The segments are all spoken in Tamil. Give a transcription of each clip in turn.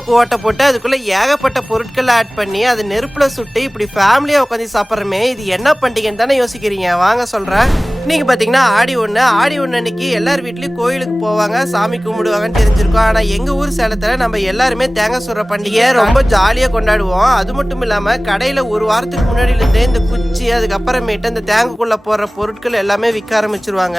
சோக்கு ஓட்டை போட்டு அதுக்குள்ள ஏகப்பட்ட பொருட்களை ஆட் பண்ணி அது நெருப்புல சுட்டு இப்படி ஃபேமிலியா உட்காந்து சாப்பிட்றமே இது என்ன பண்டிகைன்னு தானே யோசிக்கிறீங்க? வாங்க சொல்றேன். இன்னைக்கு பாத்தீங்கன்னா ஆடி ஒண்ணு. ஆடி ஒண்ணு அன்னைக்கு எல்லார் வீட்லயும் கோயிலுக்கு போவாங்க சாமி கும்பிடுவாங்கன்னு தெரிஞ்சிருக்கோம். ஆனா எங்க ஊர் சேலத்துல நம்ம எல்லாருமே தேங்காய் சுடுற பண்டிகையை ரொம்ப ஜாலியா கொண்டாடுவோம். அது மட்டும் இல்லாம கடையில ஒரு வாரத்துக்கு முன்னாடில இருந்தே இந்த குச்சி அதுக்கப்புறமேட்டு அந்த தேங்காய்க்குள்ள போடுற பொருட்கள் எல்லாமே விற்க ஆரம்பிச்சிருவாங்க.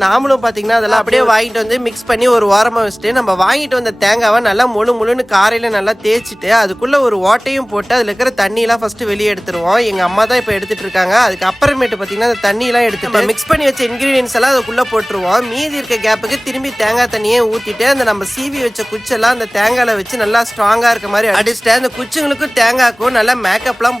நாமளும் பாத்தீங்கன்னா அதெல்லாம் அப்படியே வாங்கிட்டு வந்து மிக்ஸ் பண்ணி ஒரு வாரமா வச்சுட்டு நம்ம வாங்கிட்டு வந்த தேங்காவை நல்லா முழு முழுன்னு காரையில நல்லா தேய்ச்சிட்டு அதுக்குள்ளே ஒரு ஓட்டையும் போட்டு அதில் இருக்கிற தண்ணியெலாம் ஃபஸ்ட்டு வெளியே எடுத்துருவோம். எங்கள் அம்மா தான் இப்போ எடுத்துகிட்டு இருக்காங்க. அதுக்கு அப்புறமேட்டு அந்த தண்ணியெலாம் எல்லாம் எடுத்து மிக்ஸ் பண்ணி வச்ச இன்கிரீடியன்ஸ் எல்லாம் அதுக்குள்ளே போட்டுருவோம். மீதி இருக்க கேப்புக்கு திரும்பி தேங்காய் தண்ணியே ஊற்றிட்டு அந்த நம்ம சீவி வச்ச குச்செல்லாம் அந்த தேங்காயில் வச்சு நல்லா ஸ்ட்ராங்காக இருக்க மாதிரி அடிச்சுட்டு அந்த குச்சுங்களுக்கும் தேங்காய்க்கும் நல்லா மேக்கப்லாம்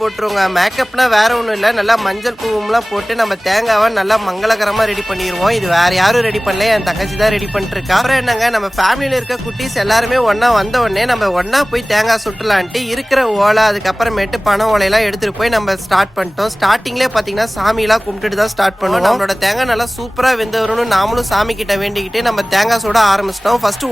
போட்டுருவோங்க. மேக்கப்னால் வேற ஒன்றும் இல்லை. நல்லா மஞ்சள் குங்குமம்லாம் போட்டு நம்ம தேங்காவை நல்லா மங்களகரமாக ரெடி பண்ணிடுவோம் இது வேற யாரும் ரெடி பண்ணல. என் தங்கச்சி தான் ரெடி பண்ணிட்டுருக்கா அப்புறம் என்னங்க? நம்ம ஃபேமிலியில் இருக்க குட்டீஸ் எல்லாருமே ஒன்றா வந்த உடனே நம்ம ஒண்ணா போய் தேங்காய் சுட்டலான்ட்டு இருக்கிற ஓலை அதுக்கப்புறமேட்டு பனை ஓலையெல்லாம் எடுத்துட்டு போய் நம்ம ஸ்டார்ட் பண்ணிட்டோம். ஸ்டார்டிங்லேயே பார்த்தீங்கன்னா சாமியெல்லாம் கும்பிட்டுட்டு தான் ஸ்டார்ட் பண்ணுவோம். நம்மளோட தேங்காய் நல்லா சூப்பரா வெந்து வரணும்னு நாமளும் சாமி கிட்ட வேண்டிக்கிட்டு நம்ம தேங்காய் சுட ஆரம்பிச்சிட்டோம். ஃபர்ஸ்ட்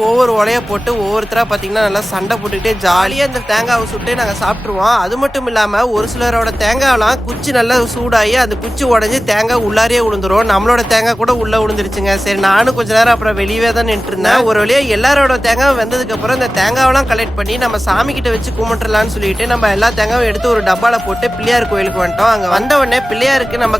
ஒவ்வொரு ஓலையை போட்டு ஒவ்வொருத்தரா பார்த்தீங்கன்னா நல்லா சண்டை போட்டுக்கிட்டே ஜாலியாக இந்த தேங்காவை சுட்டு நாங்கள் சாப்பிட்ருவோம் அது மட்டும் இல்லாமல் ஒரு சிலரோட தேங்காயெல்லாம் குச்சி நல்லா சூடாகி அந்த குச்சி உடஞ்சி தேங்காய் உள்ளாரியே விழுந்துரும் நம்மளோட தேங்காய் கூட உள்ள விழுந்துருச்சுங்க சரி நானும் கொஞ்ச நேரம் அப்புறம் வெளியவே தான் நின்று இருந்தேன். ஒரு வழியா எல்லாரோட தேங்காய் வெந்ததுக்கு அப்புறம் இந்த தேங்காவெல்லாம் கலெக்ட் பண்ணி நம்ம சாமி கிட்ட வச்சு கும்பிட்டுலாம்னு சொல்லிட்டு நம்ம எல்லா தேங்காயும் எடுத்து ஒரு டப்பால போட்டு பிள்ளையார் கோயிலுக்கு வந்துட்டோம். அங்க வந்த உடனே பிள்ளையாருக்கு நம்ம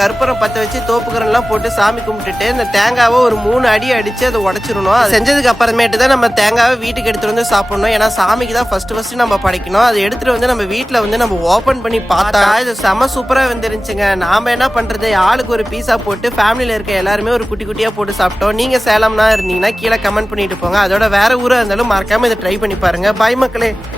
கற்பூரம் பத்த வச்சு தோப்புக்கரெல்லாம் போட்டு சாமி கும்பிட்டுட்டு இந்த தேங்காவை ஒரு மூணு அடி அடிச்சு அதை உடச்சிடணும். அது செஞ்சதுக்கு அப்புறமேட்டு தான் நம்ம தேங்காவை வீட்டுக்கு எடுத்துட்டு வந்து சாப்பிடணும். ஏன்னா சாமிக்கு தான் ஃபர்ஸ்ட் ஃபர்ஸ்ட் நம்ம படைக்கணும். அதை எடுத்துட்டு வந்து நம்ம வீட்டில் வந்து நம்ம ஓபன் பண்ணி பார்த்தா இது செம சூப்பரா வந்துருந்துச்சுங்க. நாம என்ன பண்றது? ஆளுக்கு ஒரு பீஸா போட்டு ஃபேமிலியில இருக்க எல்லாருமே ஒரு குட்டி குட்டியா போட்டு சாப்பிட்டோம். நீங்க சேலம்னா இருந்தீங்கன்னா கீழே கமெண்ட் பண்ணிட்டு போங்க. அதோட வேற ஊரா இருந்தாலும் மறக்காம இதை ட்ரை பண்ணி பாருங்க. பாய் மக்களே. മക്കളെ